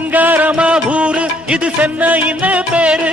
சிங்காரமா ஊரு இது சென்னையின் பேரு?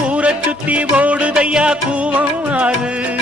ஊரை சுத்தி ஓடுதையா கூவம் ஆறு.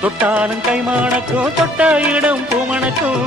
தொட்டாலும் கைமானக்கும் தொட்ட இடம் பூமணக்கும்.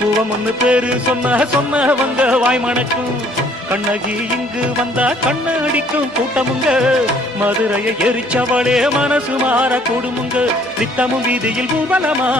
கூவம் ஒண்ணு பேரு சொன்ன சொன்ன வந்த வாய்மணக்கும். கண்ணகி இங்கு வந்தா கண்ணடிக்கும் கூட்டமுங்க. மதுரையை எரிச்சவளே மனசு மாற கூடுமுங்க. நித்தமும் வீதியில் ஊர்வலமா?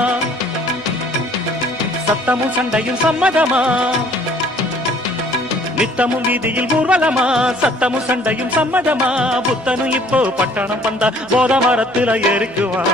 சத்தமும் சண்டையும் சம்மதமா? நித்தமும் வீதியில் ஊர்வலமா சத்தமும் சண்டையும் சம்மதமா? புத்தனும் இப்போ பட்டணம் வந்தா போத மரத்துல ஏறிக்குவா?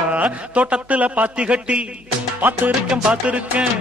தோட்டத்துல பாத்தி கட்டி பார்த்திருக்கேன் பார்த்திருக்கேன்.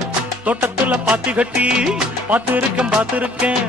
தோட்டத்துல பாத்தி கட்டி பார்த்திருக்கேன் பார்த்திருக்கேன்.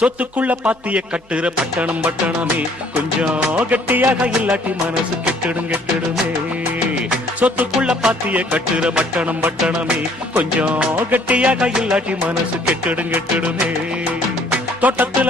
சொத்துக்குள்ள பாத்திய கட்டுற பட்டணம் பட்டணமே. கொஞ்சம் கெட்டியாக இல்லாட்டி மனசு கெட்டிடும் கெட்டிடுமே. சொத்துக்குள்ள பாத்திய கட்டுற பட்டணம் பட்டணமே. கொஞ்சம் கெட்டியாக இல்லாட்டி மனசு கெட்டிடும் கெட்டிடுமே. தோட்டத்துல